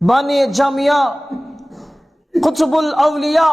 বানিয়ে জামিয়া, কুতুবুল আউলিয়া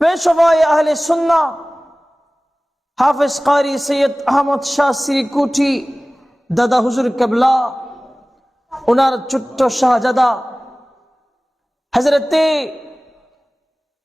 পেশওয়ায় আহলে সুন্না, হাফেজ কারি সৈয়দ আহমদ শাহ শ্রীকুঠি দাদা হুজুর কেবলা ওনার ছোট্ট শাহজাদা হজরতে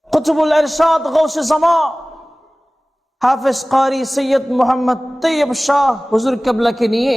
কুতুবুল ইরশাদ গৌসে জামা, হাফেজ কারি সৈয়দ মোহাম্মদ তৈয়ব শাহ হুজুর কেবলাকে নিয়ে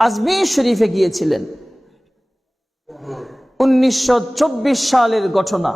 আজমির শরীফে গিয়েছিলেন। উনিশশো চব্বিশ সালের ঘটনা।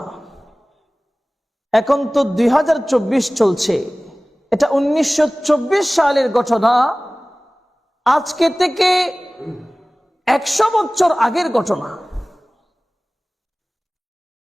এখন তো দুই হাজার চব্বিশ চলছে। এটা উনিশশো চব্বিশ সালের ঘটনা। আজকে থেকে একশো বছর আগের ঘটনা।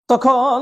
তখন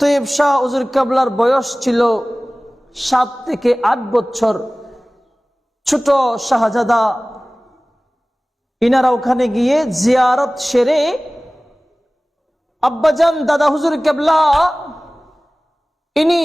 তৈব শাহ উজুর কাবলার বয়স ছিল সাত থেকে আট বছর। ছোট শাহজাদা ইনারা ওখানে গিয়ে জিয়ারত সেরে আব্বাজান দাদা হুজুর কেবলা, ইনি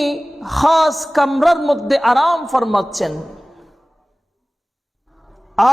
খাস কামরার মধ্যে আরাম ফরমাচ্ছেন।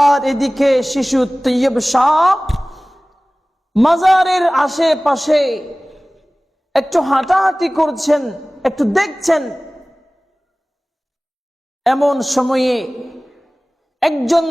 আর এদিকে শিশু তৈয়ব শাহ, মাজারের আশেপাশে একটু হাঁটাহাঁটি করছেন, একটু দেখছেন। এমন সময়ে একজন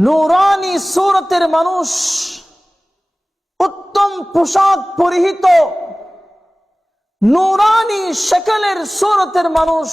নুরানি সুরতের মানুষ উত্তম পোশাক পরিহিত নুরানি শেকেলের সুরতের মানুষ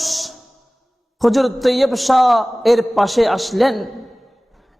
হুজুর তৈয়ব শাহ এর পাশে আসলেন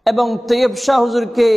এবং তৈয়ব শাহ হুজুরকে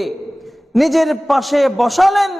নিজের পাশে বসালেন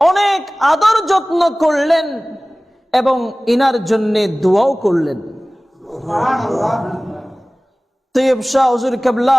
অনেক আদর যত্ন করলেন এবং ইনার জন্য দোয়াও করলেন। তৈয়ব শাহ হুজুর কেবলা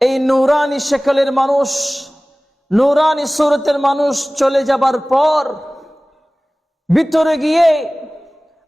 এই নুরানি শেকলের মানুষ, নুরানি সুরতের মানুষ চলে যাবার পর ভিতরে গিয়ে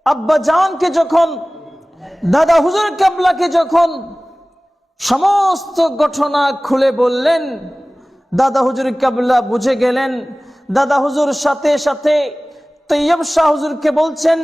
আব্বা জানকে যখন, দাদা হুজুর কেবলাকে যখন সমস্ত ঘটনা খুলে বললেন, দাদা হুজুর কেবলা বুঝে গেলেন, দাদা হুজুর সাথে সাথে তৈয়ব শাহ হুজুরকে বলছেন,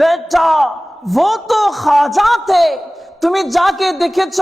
বেটা তুমি যাকে দেখেছ,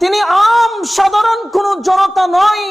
তিনি আম সাধারণ কোন জনতা নাই,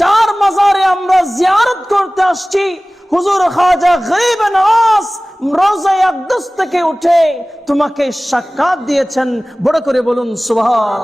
যার মাজারে আমরা জিয়ারত করতে আসছি। হুজুর খাজা গরিব নওয়াজ রোজায় আকদস থেকে উঠে তোমাকে সাক্ষাৎ দিয়েছেন। বড় করে বলুন সুবহান